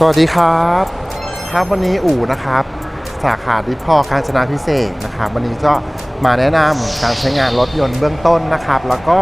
สวัสดีครับ ครับวันนี้อู่นะครับ สาขาดิพอการจนาพิเศษนะครับวันนี้ก็มาแนะนำการใช้งานรถยนต์เบื้องต้นนะครับ แล้วก็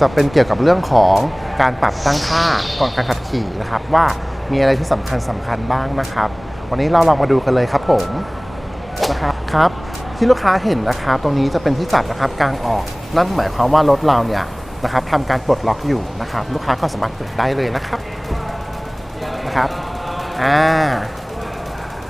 จะเป็นเกี่ยวกับเรื่องของการปรับตั้งค่าก่อนการขับขี่นะครับ ว่ามีอะไรที่สำคัญสำคัญบ้างนะครับ วันนี้เราลองมาดูกันเลยครับผมนะครับครับ ที่ลูกค้าเห็นนะครับตรงนี้จะเป็นที่จัดนะครับกลางออกนั่นหมายความว่ารถเราเนี่ยนะครับทำการปลดล็อกอยู่นะครับ ลูกค้าก็สามารถเปิดได้เลยนะครับนะครับ อ่า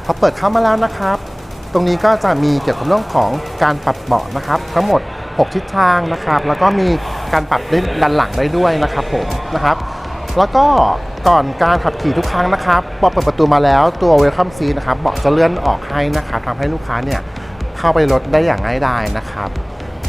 พอเปิดเข้ามาแล้วนะครับ ตรงนี้ก็จะมีเกี่ยวกับเรื่องของการปรับเบาะนะครับ ทั้งหมด 6 ทิศทางนะครับ แล้วก็มีการปรับด้ดันหลังได้ด้วยนะครับผมนะครับ แล้วก็ก่อนการขับขี่ทุกครั้งนะครับพอเปิดประตูมาแล้วตัว Welcome Seat นะครับเบาะจะเลื่อนออกให้นะครับทำให้ลูกค้าเนี่ยเข้าไปรถได้อย่างง่ายดายนะครับ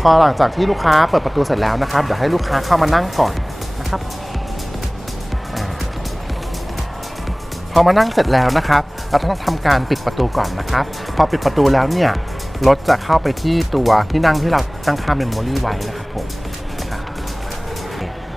พอหลังจากที่ลูกค้าเปิดประตูเสร็จแล้วนะครับ เดี๋ยวให้ลูกค้าเข้ามานั่งก่อนนะครับ อมานั่งเสร็จแล้วนะครับ เราต้องทำการปิดประตูก่อนนะครับ พอปิดประตูแล้วเนี่ยรถจะเข้าไปที่ตัวที่นั่งที่เราตั้งค่าเมมโมรี่ไว้นะครับผม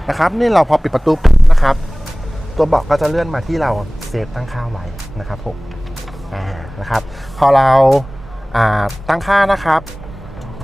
นะครับนี่เราพอปิดประตูนะครับ ตัวเบาะก็จะเลื่อนมาที่เราเซฟตั้งค่าไว้นะครับผมอ่านะครับ พอเราอ่าตั้งค่านะครับ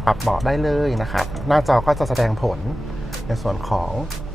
ปรับเบาะได้เลยนะครับ หน้าจอก็จะแสดงผลในส่วนของ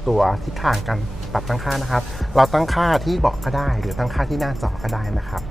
ตัวทิศทางการ ปรับตั้งค่านะครับ เราตั้งค่าที่เบาะก็ได้ หรือตั้งค่าที่หน้าจอก็ได้นะครับ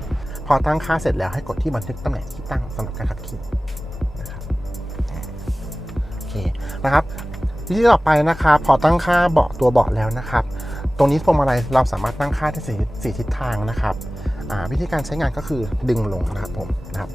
พอตั้งค่าเสร็จแล้วให้กดที่บันทึกตำแหน่งที่ตั้งสำหรับการขับขี่นะครับโอเคนะครับวิธีต่อไปนะครับ พอตั้งค่าเบาะตัวเบาะแล้วนะครับ ตรงนี้พวงมาลัยเราสามารถตั้งค่าได้สี่สี่ทิศทางนะครับวิธีการใช้งานก็คือดึงลงนะครับผมนะครับ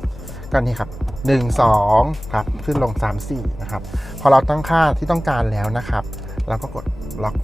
ก็นี่ครับ 1 2ครับขึ้นลง 3 4 นะครับ พอเราตั้งค่าที่ต้องการแล้วนะครับ เราก็กดล็อก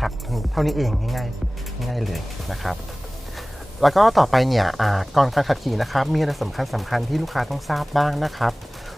ครับเท่านี้เองง่ายๆง่ายเลยนะครับ แล้วก็ต่อไปเนี่ยก่อนการขับขี่นะครับ มีอะไรสำคัญสำคัญที่ลูกค้าต้องทราบบ้างนะครับ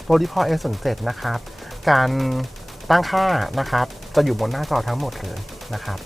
โปรดิพอเอสนเจ็ดนะครับ การตั้งค่านะครับ จะอยู่บนหน้าจอทั้งหมดเลยนะครับ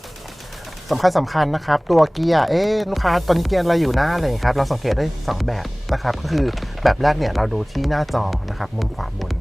สำคัญสำคัญนะครับ ตัวเกียร์เอ๊ลูกค้าตอนนี้เกียร์อะไรอยู่หน้าเลยครับ เราสังเกตได้ 2 แบบนะครับ ก็คือแบบแรกเนี่ยเราดูที่หน้าจอนะครับมุมขวาบน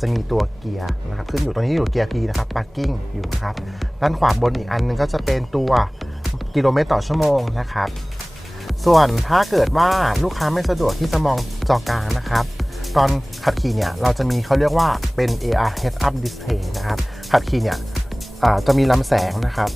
จะมีตัวเกียร์นะครับขึ้นอยู่ตรงนี้อยู่เกียร์ P นะครับ parking อยู่ครับ ด้านขวาบนอีกอันหนึงก็จะเป็นตัวกิโลเมตรต่อชั่วโมงนะครับ ส่วนถ้าเกิดว่าลูกค้าไม่สะดวกที่จะมองจอกลางนะครับ ตอนขับขี่เนี่ยเราจะมีเขาเรียกว่าเป็น AR Head Up Display นะครับขับขี่เนี่ยจะมีลำแสงนะครับ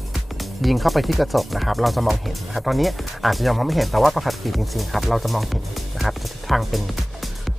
ยิงเข้าไปที่กระจกนะครับ เราจะมองเห็นนะครับ ตอนนี้อาจจะยังมองไม่เห็นแต่ว่าตอนขับขี่จริงๆครับเราจะมองเห็นนะครับจะทิศทางเป็น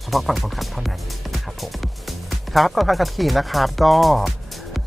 เฉพาะฝั่งคนขับเท่านั้น ครับก่อนการขับขี่นะครับก็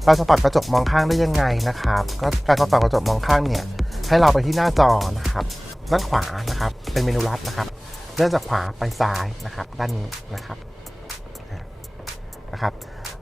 เราจะปรับกระจกมองข้างได้ยังไงนะครับ ก็การปรับกระจกมองข้างเนี่ยให้เราไปที่หน้าจอนะครับด้านขวานะครับเป็นเมนูลัดนะครับเลื่อนจากขวาไปซ้ายนะครับด้านนี้นะครับนะครับ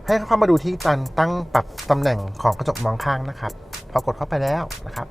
ให้เข้ามาดูที่การตั้งปรับตำแหน่งของกระจกมองข้างนะครับพอกดเข้าไปแล้วนะครับ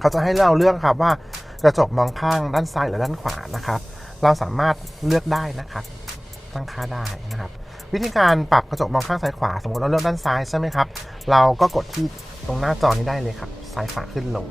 เขาจะให้เราเลือกครับว่ากระจกมองข้างด้านซ้ายหรือด้านขวานะครับ เราสามารถเลือกได้นะครับ ตั้งค่าได้นะครับ วิธีการปรับกระจกมองข้างซ้ายขวา สมมติเราเลือกด้านซ้ายใช่ไหมครับ เราก็กดที่ตรงหน้าจอนี้ได้เลยครับ ซ้ายขวาขึ้นลง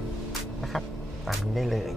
นะครับตามนี้ได้เลย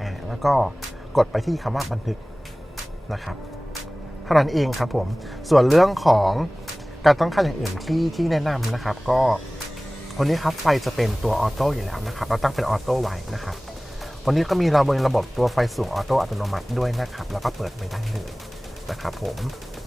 อ่าแล้วก็กดไปที่คำว่าบันทึกนะครับเท่านั้นเองครับผม ส่วนเรื่องของการตั้งค่าอย่างอื่นที่ที่แนะนำนะครับ ก็วันนี้ครับไฟจะเป็นตัวออโต้อยู่แล้วนะครับ เราตั้งเป็นออโต้ไว้นะครับวันนี้ก็มีเราบนระบบตัวไฟสูงออโต้อัตโนมัติด้วยนะครับ แล้วก็เปิดไปได้เลยนะครับผม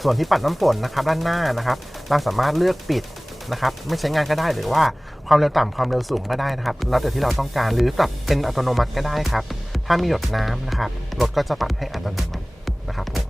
ส่วนที่ปัดน้ำฝนนะครับด้านหน้านะครับ เราสามารถเลือกปิดนะครับไม่ใช้งานก็ได้หรือว่าความเร็วต่ำความเร็วสูงก็ได้นะครับ แล้วแต่ที่เราต้องการหรือปรับเป็นอัตโนมัติก็ได้ครับ ถ้ามีหยดน้ำนะครับรถก็จะปัดให้อัตโนมัตินะครับผม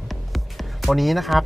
ตัวนี้นะครับ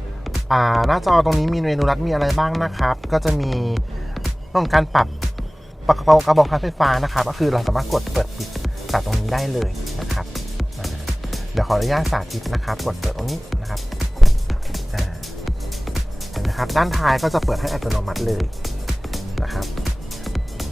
หน้าจอตรงนี้มีเมนูรัดมีอะไรบ้างนะครับ ก็จะมีเรื่องการปรับปรับกระบอกกระบอกไฟฟ้านะครับ ก็คือเราสามารถกดเปิดปิดจากตรงนี้ได้เลยนะครับ เดี๋ยวขออนุญาตสาธิตนะครับ กดเปิดตรงนี้นะครับ นะครับ ด้านท้ายก็จะเปิดให้อัตโนมัติเลยนะครับ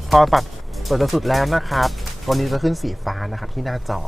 พอปัดเปิดจนสุดแล้วนะครับ ตัวนี้จะขึ้นสีฟ้านะครับที่หน้าจอ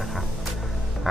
นะครับ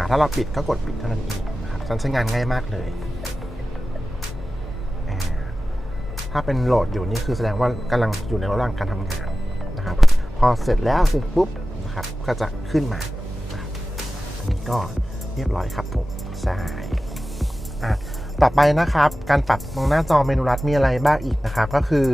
ถ้าเราปิดก็กดปิดเท่านั้นเองนะครับการใช้งานง่ายมากเลย ถ้าเป็นโหลดอยู่นี่คือแสดงว่ากำลังอยู่ในระหว่างการทำงานนะครับ พอเสร็จแล้วเสร็จปุ๊บนะครับก็จะขึ้นมานะครับอันนี้ก็เรียบร้อยครับผมใช่ ต่อไปนะครับ การปรับตรงหน้าจอเมนูรัดมีอะไรบ้างอีกนะครับ ก็คือ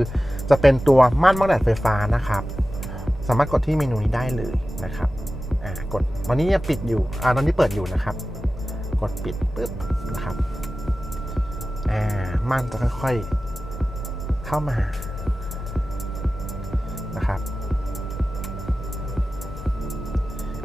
จะเป็นตัวม่านมองแดดไฟฟ้านะครับ สามารถกดที่เมนูนี้ได้เลยนะครับอ่ากดตอนนี้ยังปิดอยู่อ่าตอนนี้เปิดอยู่นะครับ กดปิดปุ๊บนะครับอ่าม่านจะค่อยๆเข้ามานะครับ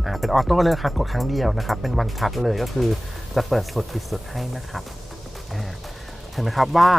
อ่าเป็นออโต้เลยนะครับ กดครั้งเดียวนะครับ เป็นวันทัชเลยก็คือจะเปิดสุดปิดสุดให้นะครับ ห็นไหมครับว่า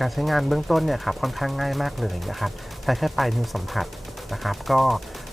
การใช้งานเบื้องต้นเนี่ยครับค่อนข้างง่ายมากเลยนะครับใช้แค่ปลายนิ้วสัมผัสนะครับ ก็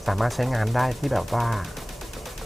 สามารถใช้งานได้ที่แบบว่า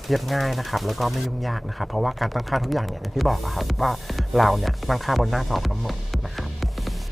เรียบง่ายนะครับ แล้วก็ไม่ยุ่งยากนะครับ เพราะว่าการตั้งค่าทุกอย่างเนี่ยอย่างที่บอกอะครับว่าเราเนี่ยตั้งค่าบนหน้าจอทั้งหมดนะครับ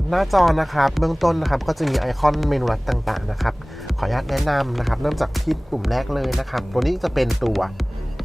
หน้าจอนะครับเบื้องต้นนะครับก็จะมีไอคอนเมนูลัดต่างๆนะครับขออนุญาตแนะนำนะครับ เริ่มจากที่ปุ่มแรกเลยนะครับ ตัวนี้จะเป็นตัว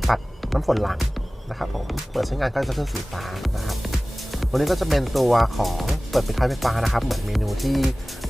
ปัดน้ำฝนหลังนะครับผมเปิดใช้งานก็จะขึ้นสีฟ้านะครับ ตัวนี้ก็จะเป็นตัวของเปิดปิดท้ายไฟฟ้านะครับ เหมือนเมนูที่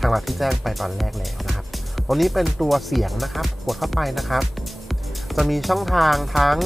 ทางเราที่แจ้งไปตอนแรกแล้วนะครับตัวนี้เป็นตัวเสียงนะครับกดเข้าไปนะครับ จะมีช่องทางทั้ง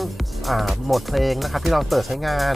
โหมดเพลงนะครับ ที่เราเปิดใช้งาน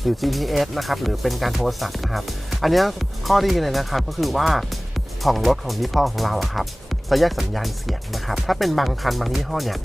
หรือ GPS นะครับ หรือเป็นการโทรศัพท์นะครับ อันนี้ข้อดีเลยนะครับ ก็คือว่าของรถของยี่ห้อของเราอะครับ จะแยกสัญญาณเสียงนะครับ ถ้าเป็นบางคันบางยี่ห้อเนี่ย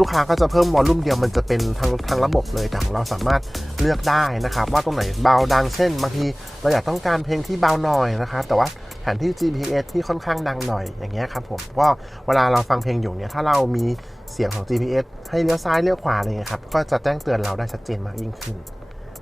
ลูกค้าก็จะเพิ่มวอลลุ่มเดียวมันจะเป็นทางทางระบบเลยแต่ของเราสามารถเลือกได้นะครับว่าตรงไหนเบาดังเช่นบางทีเราอยากต้องการเพลงที่เบาหน่อยนะครับแต่ว่าแผนที่ GPS ที่ค่อนข้างดังหน่อยอย่างเงี้ยครับผมก็เวลาเราฟังเพลงอยู่เนี่ยถ้าเรามีเสียงของ GPS ให้เลี้ยวซ้ายเลี้ยวขวาอะไรเงี้ยครับก็จะแจ้งเตือนเราได้ชัดเจนมากยิ่งขึ้น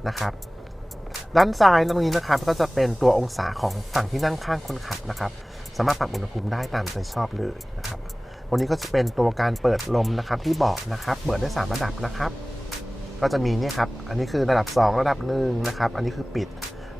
นะครับด้านซ้ายตรงนี้นะครับก็จะเป็นตัวองศาของฝั่งที่นั่งข้างคนขับนะครับสามารถปรับอุณหภูมิได้ตามใจชอบเลยนะครับ วันนี้ก็จะเป็นตัวการเปิดลมนะครับที่เบอกนะครับเปิดได้ 3 ระดับนะครับ ก็จะมีนี่ครับอันนี้คือระดับ 2 ระดับ1นะครับอันนี้คือปิด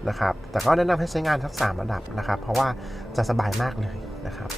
นะครับแต่ก็แนะนำให้ใช้งานทั้ง3ระดับนะครับ เพราะว่าจะสบายมากเลยนะครับ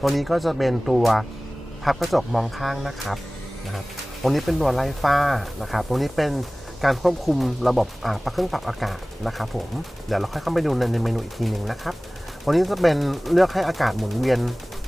ตัวนี้ก็จะเป็นตัวพับกระจกมองข้างนะครับนะครับตรงนี้เป็นตัวไล่ฟ้านะครับตรงนี้เป็นการควบคุมระบบอ่าปรับเครื่องปรับอากาศนะครับผมเดี๋ยวเราค่อยเข้าไปดูในในเมนูอีกทีหนึ่งนะครับวันนี้จะเป็นเลือกให้อากาศหมุนเวียน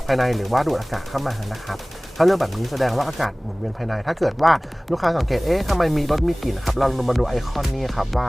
ภายในหรือว่าดูดอากาศเข้ามานะครับถ้าเลือกแบบนี้แสดงว่าอากาศหมุนเวียนภายใน ถ้าเกิดว่าลูกค้าสังเกตเอ๊ะทำไมมีรถมีกลิ่นครับเราลงมาดูไอคอนนี้ครับว่า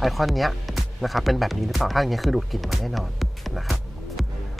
ไอคอนเนี้ยนะครับเป็นแบบนี้หรือเปล่าถ้าอย่างเงี้ยคือดูดกลิ่นมาแน่นอนนะครับ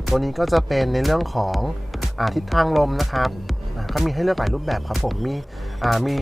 ตัวนี้ก็จะเป็นในเรื่องของอทิศทางลมนะครับอ่าก็มีให้เลือกหลายรูปแบบครับผมมีมี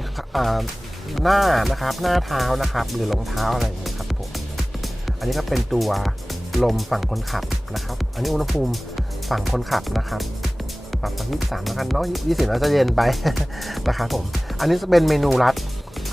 หน้านะครับหน้าเท้านะครับ หรือรองเท้าอะไรอย่างเงี้ยครับผมอันนี้ก็เป็นตัวลมฝั่งคนขับนะครับ อันนี้อุณหภูมิ ฝั่งคนขับนะครับปรับตอนที่สามแล้วกันเนาะยี่สิบแล้วจะเย็นไปนะครับผม อันนี้จะเป็นเมนูลัด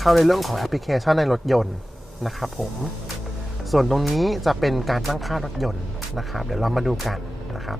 เข้าในเรื่องของแอปพลิเคชันในรถยนต์นะครับผมส่วนตรงนี้จะเป็นการตั้งค่ารถยนต์นะครับ เดี๋ยวเรามาดูกันนะครับ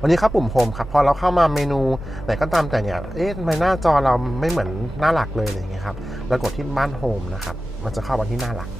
วันนี้ครับปุ่มโฮมครับ พอเราเข้ามาเมนูไหนก็ตามแต่เนี่ย เอ๊ะทำไมหน้าจอเราไม่เหมือนหน้าหลักเลยอะไรอย่างเงี้ยครับแล้วกดที่บ้านโฮมนะครับ มันจะเข้ามาที่หน้าหลัก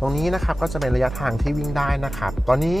ตรงนี้นะครับก็จะเป็นระยะทางที่วิ่งได้นะครับ ตอนนี้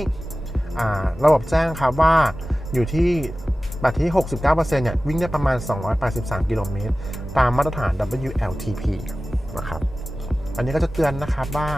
ระบบแจ้งครับว่าอยู่ที่บัตรที่ 69%เนี่ยวิ่งได้ประมาณ 283 กิโลเมตร ตามมาตรฐาน WLTP นะครับ อันนี้ก็จะเตือนนะครับว่า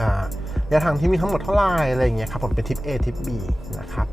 อ่าระยะทางที่มีทั้งหมดเท่าไหร่อะไรอย่างเงี้ยครับผมเป็นทิป A ทิป B นะครับ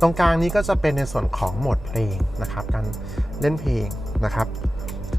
ตรงกลางนี้ก็จะเป็นในส่วนของโหมดเพลงนะครับ การเล่นเพลงนะครับ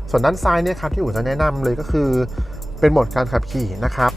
ส่วนด้านซ้ายเนี่ยครับที่อู๋จะแนะนำเลยก็คือเป็นโหมดการขับขี่นะครับ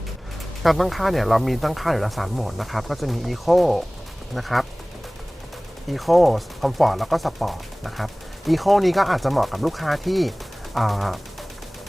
การตั้งค่าเนี่ยเรามีตั้งค่าอยู่ละสามโหมดนะครับ ก็จะมี Eco นะครับ Eco Comfort แล้วก็ Sport นะครับ Eco นี้ก็อาจจะเหมาะกับลูกค้าที่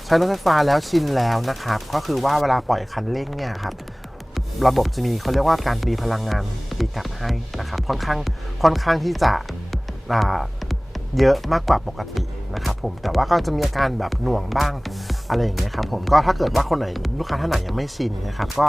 ใช้รถไฟฟ้าแล้วชินแล้วนะครับ ก็คือว่าเวลาปล่อยคันเร่งเนี่ยครับระบบจะมีเขาเรียกว่าการตีพลังงานตีกลับให้นะครับค่อนข้างค่อนข้างที่จะเยอะมากกว่าปกติ นะครับผมแต่ว่าก็จะมีอาการแบบหน่วงบ้างอะไรอย่างเงี้ยครับผมก็ถ้าเกิดว่าคนไหนลูกค้าท่านไหนยังไม่ชินนะครับก็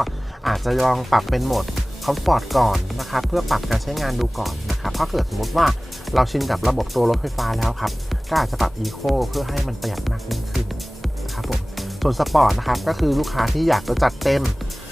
อาจจะลองปรับเป็นโหมดคอมฟอร์ตก่อนนะครับเพื่อปรับการใช้งานดูก่อนนะครับถ้าเกิดสมมติว่าเราชินกับระบบตัวรถไฟฟ้าแล้วครับก็อาจจะปรับอีโคเพื่อให้มันประหยัดมากยิ่งขึ้นนะครับผมส่วนสปอร์ตนะครับก็คือลูกค้าที่อยากจะจัดเต็ม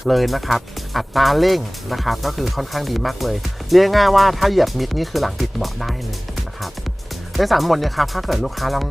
เลยนะครับ อัตราเร่งนะครับก็คือค่อนข้างดีมากเลย เรียกง่ายว่าถ้าเหยียบมิดนี่คือหลังติดเบาะได้เลย ในสามหมดเนี่ยครับถ้าเกิดลูกค้าลอง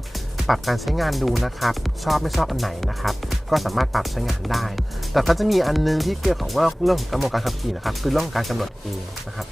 ปรับการใช้งานดูนะครับ ชอบไม่ชอบอันไหนนะครับ ก็สามารถปรับใช้งานได้ แต่ก็จะมีอันนึงที่เกี่ยวกับว่าเรื่องของกำหนดการขับขี่นะครับ คือเรื่องของการกำหนดเองนะครับ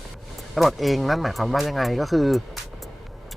กำหนดเองนั่นหมายความว่ายังไงก็คือ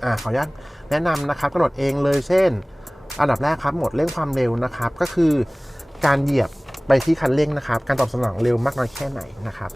อ่าขออนุญาตแนะนำนะครับกำหนดเองเลยเช่น อันดับแรกครับหมดเร่งความเร็วนะครับ ก็คือการเหยียบไปที่คันเร่งนะครับ การตอบสนองเร็วมากน้อยแค่ไหนนะครับ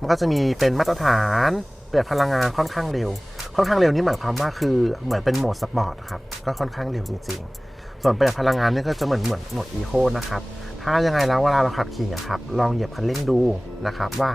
มันก็จะมีเป็นมาตรฐาน ประหยัดพลังงานค่อนข้างเร็ว ค่อนข้างเร็วนี่หมายความว่าคือเหมือนเป็นโหมดสปอร์ตครับก็ค่อนข้างเร็วจริงๆ ส่วนประหยัดพลังงานนี่ก็จะเหมือนเหมือนโหมดอีโคนะครับถ้ายังไงแล้วเวลาเราขับขี่ครับลองเหยียบคันเร่งดูนะครับว่า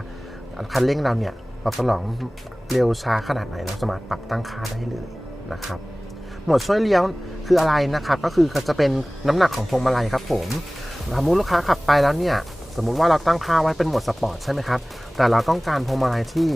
คันเร่งเราเนี่ยตอบสนองเร็วช้าขนาดไหนเราสามารถปรับตั้งค่าได้เลยนะครับหมวดช่วยเลี้ยวคืออะไรนะครับก็คือจะเป็นน้ำหนักของพวงมาลัยครับผมสมมติลูกค้าขับไปแล้วเนี่ยสมมุติว่าเราตั้งค่าไว้เป็นโหมดสปอร์ตใช่ไหมครับแต่เราต้องการพวงมาลัยที่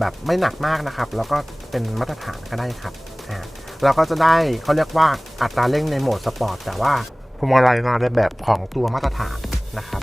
แบบไม่หนักมากนะครับ แล้วก็เป็นมาตรฐานก็ได้ครับอ่าเราก็จะได้เขาเรียกว่าอัตราเร่งในโหมดสปอร์ตแต่ว่าพวงมาลัยมาในแบบของตัวมาตรฐานนะครับ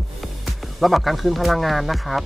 ระบบการคืนพลังงานนะครับ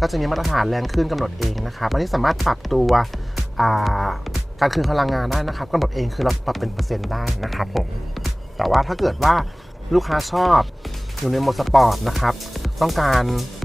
ก็จะมีมาตรฐานแรงขึ้นกำหนดเองนะครับอันนี้สามารถปรับตัวอ่าการคืนพลังงานได้นะครับกำหนดเองคือเราปรับเป็นเปอร์เซ็นต์ได้นะครับผมแต่ว่าถ้าเกิดว่าลูกค้าชอบอยู่ในโหมดสปอร์ตนะครับ ต้องการ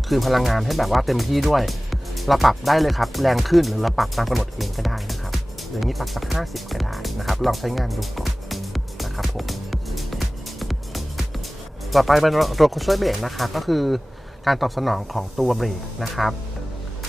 คืนพลังงานให้แบบว่าเต็มที่ด้วย เราปรับได้เลยครับ แรงขึ้นหรือเราปรับตามกำหนดเองก็ได้นะครับอย่างนี้ปรับสัก 50 ก็ได้นะครับ ลองใช้งานดูก่อนนะครับผม ต่อไปเป็นตัวช่วยเบรกนะครับ ก็คือการตอบสนองของตัวเบรกนะครับ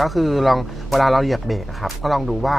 ก็คือลองเวลาเราเหยียบเบรกอะครับ ก็ลองดูว่า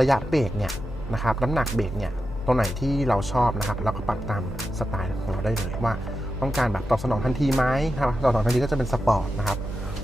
ระยะเบรกเนี่ยนะครับ น้ำหนักเบรกเนี่ยตรงไหนที่เราชอบนะครับ เราก็ปรับตามสไตล์ของเราได้เลยว่าต้องการแบบตอบสนองทันทีไหมครับตอบสนองทันทีก็จะเป็นสปอร์ตนะครับ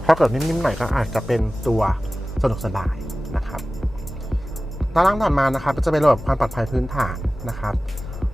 ถ้าเกิดนิ่มๆหน่อยก็อาจจะเป็นตัวสะดวกสบายนะครับตารางถัดมานะครับก็จะเป็นระบบความปลอดภัยพื้นฐานนะครับ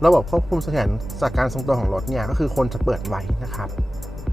ระบบควบคุมเสถียรจากการทรงตัวของรถเนี่ยก็คือคนจะเปิดไว้นะครับ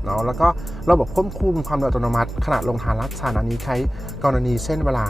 เนาะแล้วก็ระบบควบคุมความเร็วอัตโนมัติ ขณะลงทางลาดชันอันนี้ใช้กรณีเช่นเวลา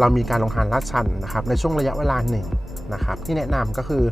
เรามีการลงทางลาดชันนะครับในช่วงระยะเวลาหนึ่ง นะครับที่แนะนำก็คือ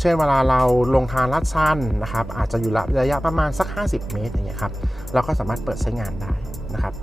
เช่นเวลาเราลงทางลาดชันนะครับอาจจะอยู่ระยะประมาณสัก 50 เมตรอย่างเงี้ยครับเราก็สามารถเปิดใช้งานได้นะครับ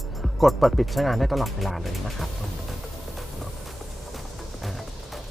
กดเปิดปิดใช้งานได้ตลอดเวลาเลยนะครับ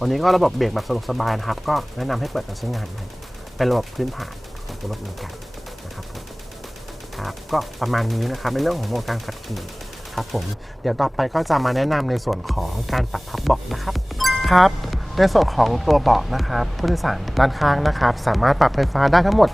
วันนี้ก็ระบบเบรกแบบสะดวกสบายนะครับ ก็แนะนำให้เปิดการใช้งานเลยเป็นระบบพื้นฐานของตัวรถเหมือนกันนะครับผมครับก็ประมาณนี้นะครับในเรื่องของโหมดการขับขี่ครับผมเดี๋ยวต่อไปก็จะมาแนะนำในส่วนของการปรับพับเบาะนะครับครับ ในส่วนของตัวเบาะนะครับผู้โดยสารด้านข้างนะครับ สามารถปรับไฟฟ้าได้ทั้งหมด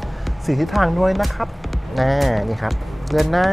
สีทิศทางด้วยนะครับแน่นี่ครับเลื่อนหน้า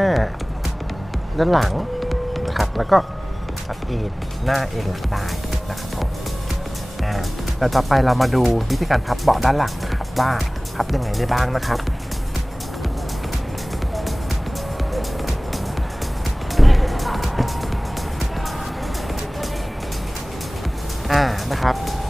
ด้านหลังนะครับ แล้วก็ปรับเอนหน้าเอนหลังได้นะครับผมอ่าแล้วต่อไปเรามาดูวิธีการพับเบาะด้านหลังนะครับ ว่าพับยังไงได้บ้างนะครับ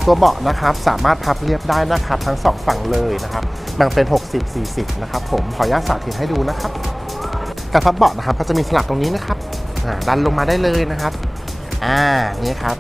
ตัวเบาะนะครับสามารถพับเรียบได้นะครับทั้งสองฝั่งเลยนะครับแบ่งเป็น 60 40 นะครับผมขออนุญาตสาธิตให้ดูนะครับการพับเบาะนะครับก็จะมีสลักตรงนี้นะครับดันลงมาได้เลยนะครับอ่านี่ครับ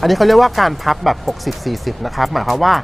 อันนี้เขาเรียกว่าการพับแบบ 60 40 นะครับหมายความว่า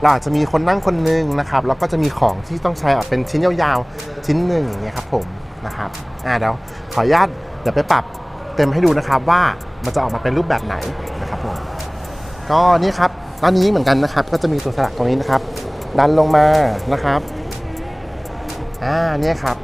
เราอาจจะมีคนนั่งคนหนึงนะครับแล้วก็จะมีของที่ต้องใช้อะเป็นชิ้นยาวๆชิ้นหนึ่งอย่างเงี้ยครับผมนะครับอ่าเดี๋ยวขออนุญาตเดี๋ยวไปปรับเต็มให้ดูนะครับว่ามันจะออกมาเป็นรูปแบบไหนนะครับผม ก็นี่ครับด้านนี้เหมือนกันนะครับ ก็จะมีตัวสลักตรงนี้นะครับ ดันลงมานะครับอ่าเนี่ยครับ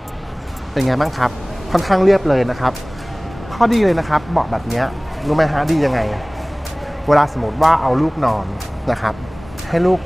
เป็นไงบ้างครับ ค่อนข้างเรียบเลยนะครับ ข้อดีเลยนะครับเบาะแบบเนี้ยรู้ไหมฮะดียังไง เวลาสมมติว่าเอาลูกนอนนะครับ ให้ลูก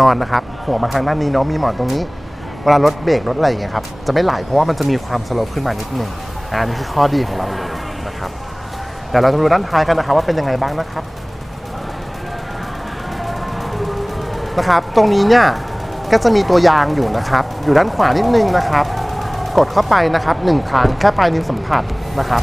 นอนนะครับ หัวมาทางด้านนี้เนาะมีหมอนตรงนี้เวลารถเบรกรถอะไรอย่างเงี้ยครับจะไม่ไหลเพราะว่ามันจะมีความสโลปขึ้นมานิดหนึ่งอะอันนี้คือข้อดีของเราเลยนะครับเดี๋ยวเราจะดูด้านท้ายกันนะครับว่าเป็นยังไงบ้างนะครับ นะครับ ตรงนี้เนี่ยก็จะมีตัวยางอยู่นะครับ อยู่ด้านขวานิดนึงนะครับ กดเข้าไปนะครับหนึ่งครั้งแค่ปลายนิ้วสัมผัสนะครับ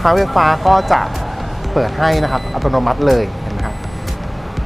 ทางไฟฟ้าก็จะเปิดให้นะครับ อัตโนมัติเลยเห็นไหมครับ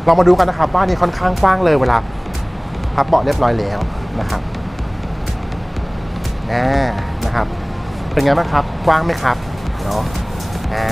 เรามาดูกันนะครับว่านี่ค่อนข้างกว้างเลยเวลาพับเบาะเรียบร้อยแล้วนะครับอ่านะครับ เป็นไงบ้างครับกว้างไหมครับเนาะอ่า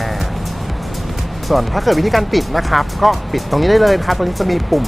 ส่วนถ้าเกิดวิธีการปิดนะครับ ก็ปิดตรงนี้ได้เลยครับ ตรงนี้จะมีปุ่ม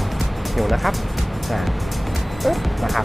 อยู่นะครับอ่าปึ๊บนะครับ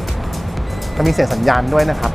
จะมีเสียงสัญญาณด้วยนะครับ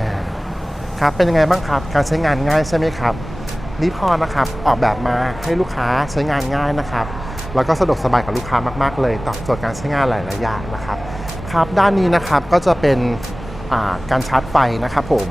อ่าครับเป็นยังไงบ้างครับการใช้งานง่ายใช่ไหมครับนี่พอนะครับออกแบบมาให้ลูกค้าใช้งานง่ายนะครับ แล้วก็สะดวกสบายกับลูกค้ามาก ๆ เลยตอบโจทย์การใช้งานหลายๆอย่างนะครับครับด้านนี้นะครับก็จะเป็นการชาร์จไฟนะครับผม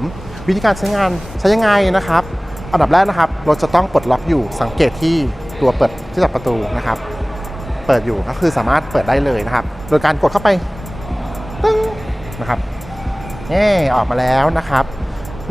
วิธีการใช้งานใช้ยังไงนะครับ อันดับแรกนะครับรถจะต้องปลดล็อกอยู่สังเกตที่ตัวเปิดที่จับประตูนะครับ เปิดอยู่ก็คือสามารถเปิดได้เลยนะครับ โดยการกดเข้าไปตึ้งนะครับนี่ออกมาแล้วนะครับ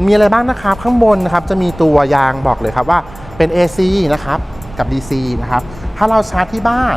มีอะไรบ้างนะครับข้างบนนะครับจะมีตัวยางบอกเลยครับว่าเป็น AC นะครับกับ DC นะครับ ถ้าเราชาร์จที่บ้าน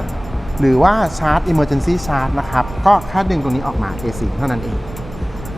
หรือว่าชาร์จ Emergency Charge นะครับ ก็แค่ดึงตรงนี้ออกมา AC เท่านั้นเอง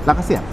แล้วก็เสียบ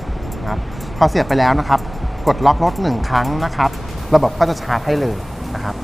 นะครับ พอเสียบไปแล้วนะครับ กดล็อกรถหนึ่งครั้งนะครับ ระบบก็จะชาร์จให้เลยนะครับ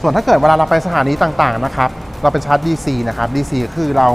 ส่วนถ้าเกิดเวลาเราไปสถานีต่างๆนะครับ เราเป็นชาร์จ DC นะครับ DC คือเรา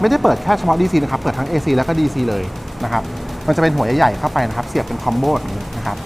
ไม่ได้เปิดแค่เฉพาะ DC นะครับ เปิดทั้ง AC แล้วก็ DC เลยนะครับ มันจะเป็นหัวใหญ่ๆเข้าไปนะครับ เสียบเป็นคอมโบนี้นะครับ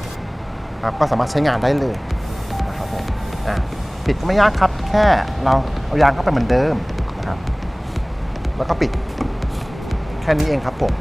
ครับก็สามารถใช้งานได้เลยนะครับผมอะปิดก็ไม่ยากครับ แค่เราเอายางเข้าไปเหมือนเดิมนะครับ แล้วก็ปิดแค่นี้เองครับผม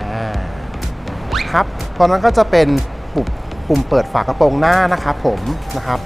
อ่าครับตอนนั้นก็จะเป็น ปุ่มเปิดฝากระโปรงหน้านะครับผมนะครับ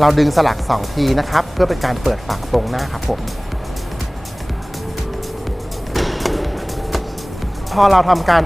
เราดึงสลัก 2 ทีนะครับ เพื่อเป็นการเปิดฝากระโปรงหน้าครับผม พอเราทำการ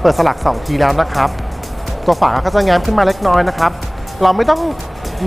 เปิดสลัก 2 ทีแล้วนะครับ ตัวฝาก็จะแง้มขึ้นมาเล็กน้อยนะครับ เราไม่ต้อง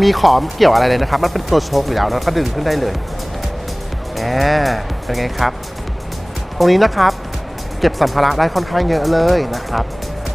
มีขอมเกี่ยวอะไรเลยนะครับ มันเป็นตัวโชคอยู่แล้วแล้วก็ดึงขึ้นได้เลยแหมเป็นไงครับ ตรงนี้นะครับ เก็บสัมภาระได้ค่อนข้างเยอะเลยนะครับ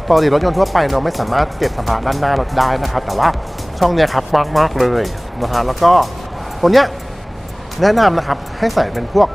ปกติรถยนต์ทั่วไปเราไม่สามารถเก็บสัมภาระด้านหน้ารถได้นะครับ แต่ว่าช่องเนี้ยครับกว้างมากเลยนะฮะแล้วก็ตัวเนี้ยแนะนำนะครับให้ใส่เป็นพวก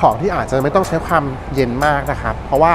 ของที่อาจจะไม่ต้องใช้ความเย็นมากนะครับ เพราะว่า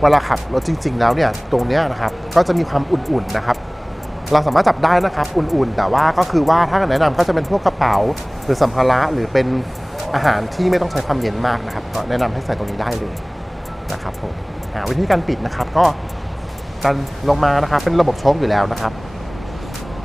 เวลาขับรถจริง ๆ แล้วเนี่ยตรงเนี้ยนะครับก็จะมีความอุ่นๆนะครับ เราสามารถจับได้นะครับอุ่นๆ แต่ว่าก็คือว่าถ้าแนะนำก็จะเป็นพวกกระเป๋าหรือสัมภาระหรือเป็นอาหารที่ไม่ต้องใช้ความเย็นมากนะครับ ก็แนะนำให้ใส่ตรงนี้ได้เลยนะครับผมอ่าวิธีการปิดนะครับก็ การลงมานะครับ เป็นระบบโชคอยู่แล้วนะครับ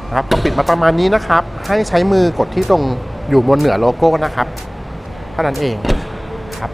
นะครับก็ปิดมาประมาณนี้นะครับ ให้ใช้มือกดที่ตรงอยู่บนเหนือโลโก้นะครับเท่านั้นเองครับ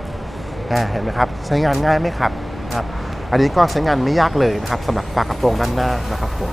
อ่าเห็นไหมครับ ใช้งานง่ายไหมครับครับ อันนี้ก็ใช้งานไม่ยากเลยนะครับสำหรับฝากระโปรงด้านหน้านะครับผม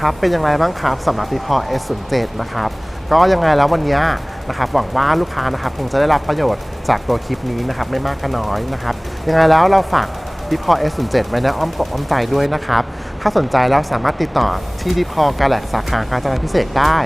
ครับเป็นยังไงบ้างครับสำหรับ d ีพอ S07 นะครับก็ยังไงแล้ววันนี้นะครับหวังว่าลูกค้านะครับคงจะได้รับประโยชน์จากตัวคลิปนี้นะครับไม่มากก็น้อยนะครับยังไงแล้วเราฝาก d ีพอ S07 ไว้ในอ้อมอกอ้อมใจด้วยนะครับ ถ้าสนใจแล้วสามารถติดต่อที่ดีพอกาแล็กสาขาการจนาพิเศษได้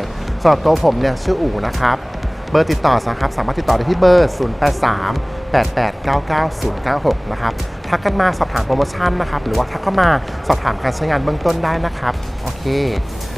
สำหรับตัวผมเนี่ยชื่ออู๋นะครับเบอร์ติดต่อนะครับสามารถติดต่อได้ที่เบอร์ 083 8899096 นะครับ ทักกันมาสอบถามโปรโมชั่นนะครับ หรือว่าทักเข้ามาสอบถามการใช้งานเบื้องต้นได้นะครับ โอเค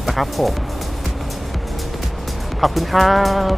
นะครับผม ขอบคุณครับ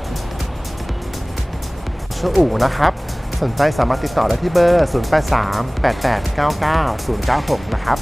ชื่ออู๋นะครับ สนใจสามารถติดต่อได้ที่เบอร์ 083 8899 096 นะครับ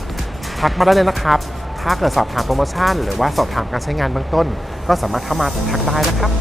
ทักมาได้เลยนะครับ ถ้าเกิดสอบถามโปรโมชั่น หรือว่าสอบถามการใช้งานเบื้องต้น ก็สามารถเข้ามาทักได้นะครับ